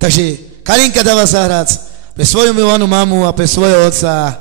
Takže Kalinka dáva zahrať pre svoju milovanú mamu a pre svojho otca.